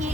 ดิ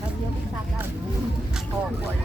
ทำเยอะไม่ซักได้ออกก่อน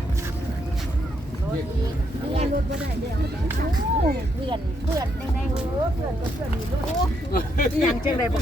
รถอีกเพื่อนรถบ่ได้เดี๋ยวเพื่อนเพื่อนแน่ๆเออเพื่อนก็เพื่อนมีรถอีหยังจังได๋บ่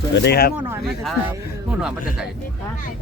สวัสดีครับหม้อหน่อยนี่มันจะครัใส่บนู่นน่ะมันจะใส่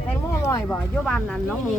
แตงโมอร่อยบ่อยู่บ้านนั่นน้องหมู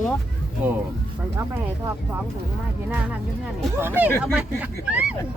โอ้ไปเอาไปให้ทอบสองถุงมาที่หน้านั่นอยู่เฮือนนี่สองถุงเอาไป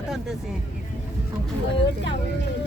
ต้นตัวสิวันที่มึง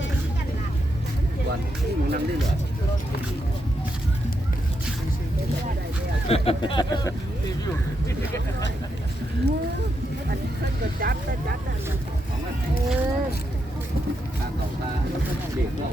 นั่งได้เหรอเออตาต่อตาเด็กเรา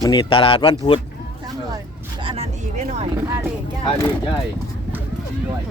มันนี่ตลาดวันพุธซ้ำเลยก็อันนั้นอีกนิดหน่อยค่าเล็กย่าพาเด็กใหญ่สี่ร้อย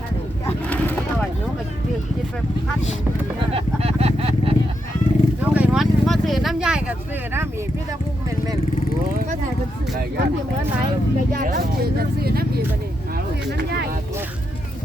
ค่าเล็กย่าอ ร่อยน้องก็กินกินไปพัดหนึ่งน้อไก่ฮ้อนมาซื้อน้ำย่ายกับซื้อน้ำอีกพี่ตะพุ่งเหม็นเหม็นก็ถ่ายเป็นซื้อมันเหมือนไหนกระยาแล้วซื้อกันซื้อน้ำอีกบัดนี้ซื้อน้ำย่าย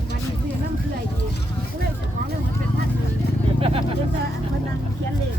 มันซื้อน้ำเกลืออีกก็เลยสิของเนี่ยมันเป็นพัดหนึ่งเดี๋ยวจะมันนั่งเขียนเลข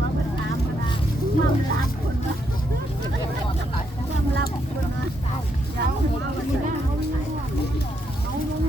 ว่ามันถามมาละความลับคนนะความลับคนนะอยากรู้ว่ามันได้เขาไม่ได้เขาไม่ได้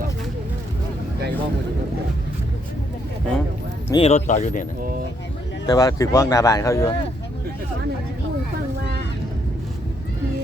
รถ จอดที่ใส่ละไก่ว่ามือถือหืมนี่รถจอดอยู่เนี่ยนะโอ้แต่ว่าถือว่างหน้าบ้านเขาอยู่ตอนหนึ่งที่ฟังว่าที่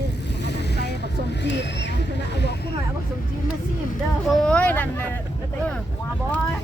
ไปบักสมจีบคุณเอาบอกคุณหน่อยเอาบักสมจีบมาซีมเด้อโอ้ยนั่นแหละเออหัวบอย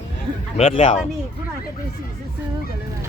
เบิดแล้วอันนี้คุณหน่อยเฮ็ดเป็นสีซื่อๆกันเลยว่า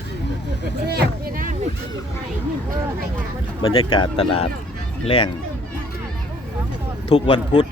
เรียกพี่นางไปจีบไปเออบรรยากาศตลาดแรงทุกวันพุธ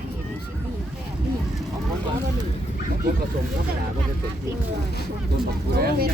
รถกระสงธรรมดามันจะเสร็จต้นของกูแล้วใหญ่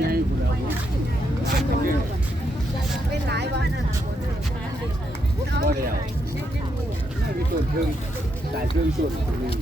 ใหญ่กูแล้วเป็นหลายวันน่ะก็แล้วนี่ส่วนเครื่งจ่ายเครื่งส่วนนึง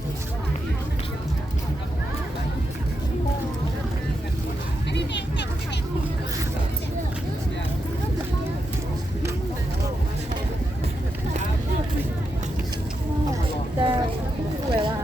แต่สวยว่า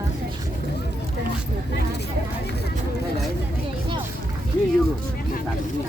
ได้ไหนนี่อยู่นี่ตัดนี่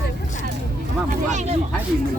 มาผมว่านี่ขายดีมึง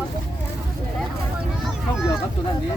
ต้ องเดียวครับตัวนั้นนี้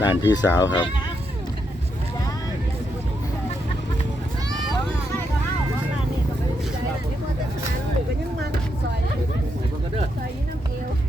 บ้านพี่สาวครับ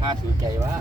พาถือใจว่า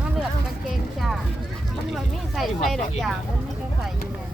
มาเลือกกางเกงจ้ามันไม่มีใส่ใส่ดอกจ้ามันไม่ได้ใส่อยู่เนี่ย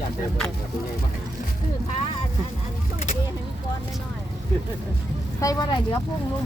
อยากได้เบอร์ตัวใหญ่มาให้ คือขาอันอันอันช่วงเอให้มันก้อนน้อยๆใส่ว่าไรเหลือพุ่งนุ่ม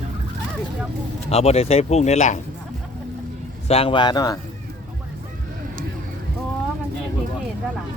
เอาบ่ได้ใส่พุ่งในหลังสร้างวาเนาะโอ้มันเป็นผีผีด้านหลัง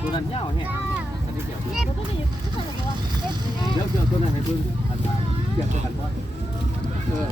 ตัวนั้นยาวแฮะอันนี้เกี่ยวเดี๋ยวเกี่ยวตัวนั้นให้เพิ่งอันเกี่ยวตัวกันบ่ เออ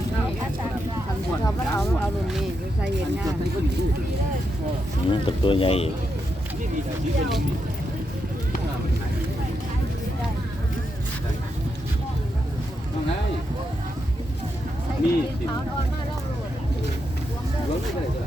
ทำชอบมันเอาเอารุ่นนี้จะใส่เย็นง่ายใส่ก็ดีอืมกับตัวใหญ่อีกนี่ดีแต่ชิ้นเป็นดีน้องไงนี่ติดรถไม่ได้ตัวไหน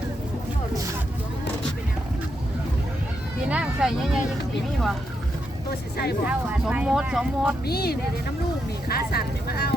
พี่นั่งใส่ใหญ่ๆยังสีนี่วะตัวสิใส่บ่สมมติสมมติมีเดี๋ยวน้ำลูกนี่ขาสั่นนี่มาเอา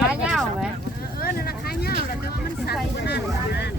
ขาเงาไหมเออนั่นราคาเงาแล้วแต่ว่ามันสั่นขนาดนั้น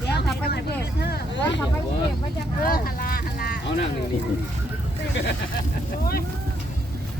เดี๋ยวขับไปเกรุงเทพเดี๋ยวขับไปเกรุงเทพมาจากเออฮาลาฮาลาเอานั่งนี่นี่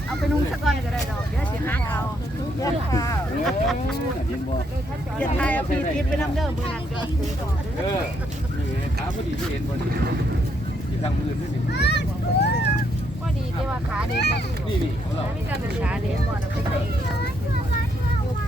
เอาไปนุ่งสักก่อนก็ได้ดอกเดี๋ยวสิหาเอาเดี๋ยวค่ะเดี๋ยวทายเอาพีทิพย์ไปน้ำเด้อมือนั่นเด้อเออนี่ขาพอดีที่เห็นบ่นี่ที่ทางมือนี่ ดีที่ว่าขาเด็กมาที่นี่นี่ของเราไม่จะเป็นขาเด็กก่อนเอาไปใส่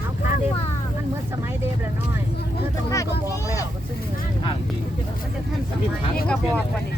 เอาขาเด็กมันเมื่อสมัยเด็กแล้วน้อยเมื่อตั้งก็บอกแล้วก็ซึ่งข้างจริงมันจะทันสมัยนี่ก็บอกว่านี่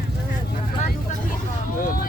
เออมา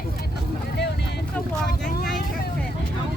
ทุก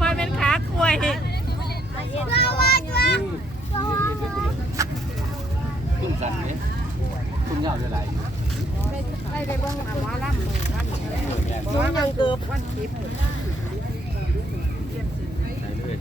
มาเป็นขากล้วยนี่ตุ้มสันนี่ตุ้มยาวเท่าไหร่ไม่ได้เบิ่งหมอลำมือ ม่นหนูยังเกือบวันทิพย์ใส่เลย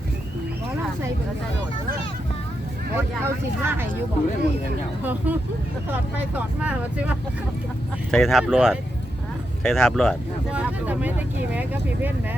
หมอลำใส่เบิ่งใส่โหลดเอาสิบห้าให้อยู่บอดูกได้หมดแทนยาวสอดไปสอดมาว่าสิว่าใช้ทับรวดใช้ทับรวดแต่ไม่ตะกี้แม่ก็พี่เพ่นแม่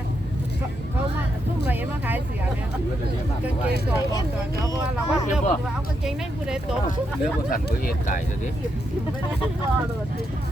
เขามาทุ่มไรมาขายเสือเนี่ยดูได้เยอะมากกางเกงสองของตัวเขาว่าเราว่าเรื่องว่าเอากางเกงในผู้ใดตกเรื่องบริษัทบริเอตตายเลยดิ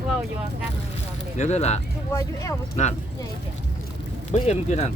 ว่าอยู่กันเดี๋ยวเด้อล่ะทุกว่าอยู่เอวนั่นใหญ่แก่บริเอ็มที่นั่น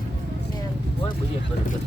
เนี่ยโอ้ยบริเอตเปิดเปิด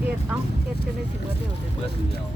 เอ็ดเอ้าเอ็ดจะได้สิบเมื่อเดียวเปิดเดียว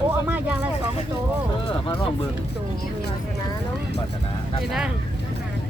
โอ้เอามาอย่างละสองตัวเออมาลองเบิ่งตัวมีชนะเนาะปัฒนานี่นะ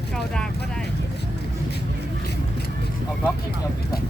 เกาดากก็ได้เอาท็อปอีกเอาที่สั่น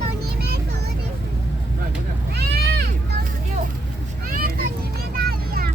ตัวนี้แม่ซื้อดิแม่ตัวนี้แม่ตัวนี้แม่ได้หรือยัง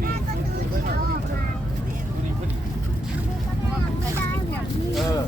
แม่ก็ซื้อเดียวออกมาไม่ได้หมดนี่ เออ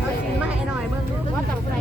เอาสิมาให้หน่อยเบิ่งดูว่าตับใส่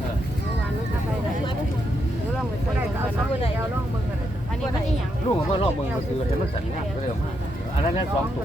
เออ เมื่อวานนู้นตับใส่ได้เดี๋ยวลองไปใส่กันเอาไปได้เอาลองเบิ่งกันอันนี้มันอีหยัง ลูกผมว่ารอบเมืองก็คือเห็นมันสันงามก็เลยเอามาอันนั้นแค่ สองตัว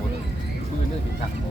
มือนึงถึงสั่งโต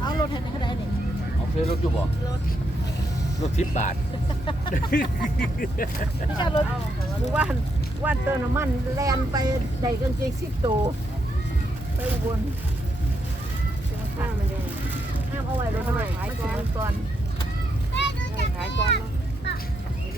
เอารถให้ได้นี่เอาเคยรถอยู่บ่รถทิปบาทนี่ก็รถหมู่บ้านว่านเติมน้ำมันแลนไปได้กางเกงสิบตัวไปอุบลห้ามมันเลยห้ามเอาไว้รถทำไมขายก่อนก่อนแม่ดูจับขายก่อนเนาะ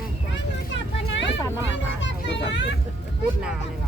นั่งก่อนจับปะนะต้องสั่นมาหารพูดนาเลยเหรอ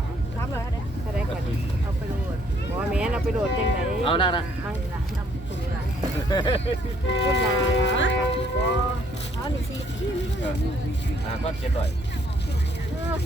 โหลดจังไหนเอาหน้านะเอาละนำคุณละพูดนาก็เอาหนึ่งสี่อ่าก็เจ็ดร้อย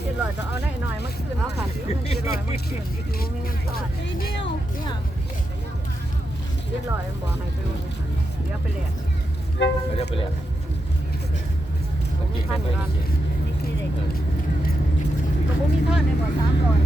เจ็ดร้อยต้องเอาได้หน่อยมาคืนเอาขันเจ็ดร้อยมาคืนดูมีเงินทอดเดียวเนี่ยเจ็ดร้อยมันบอกให้ไปโหลดเดี๋ยวไปแลกไม่ได้ไปเลยตะกี้ไม่เคยได้กินนี่คือเด็กเออก็บ่มีทอดในบ่อสามร้อย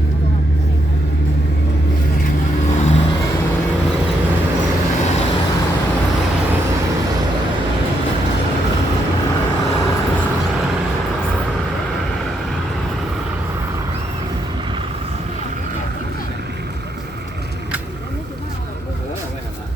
เออเอาไว้หั่นล่ะ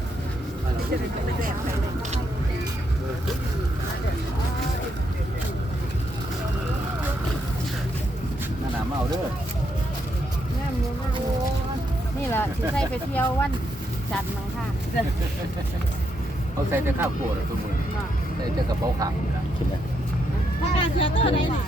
เอาล่ะ จะได้ไปแลกไปเลย หน้าหนาวมาเอาเด้อ น้ำเนื้อโอ้นี่แหละสิใส่ ไปเที่ยววันจันทร์มั้งค่ะเอาใส่แต่ข้าวโพดอะทุกมือใส่แต่กระเป๋าขางนี่ล่ะคิดไหมถ้าการเสียตัวไหนนี่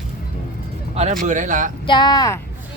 อันนั้นมือไหนล่ะจ้า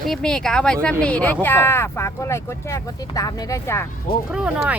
คลิปนี้ก็เอาไว้ซ้ำนี่ได้อจ้าเบอร์ฝากกดไลค์กดแชร์กดติดตามเลยได้อจ้าโอ้ครู่หน่อย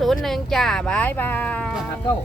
101จ้าบายบายมาหาเก้า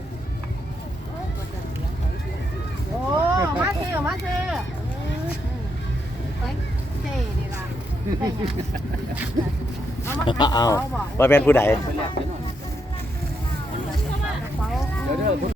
โอ้ มาซื้อมาซื้อไปเจ๊นี่ล่ะ เอาไปเป็นผู้ใด เดี๋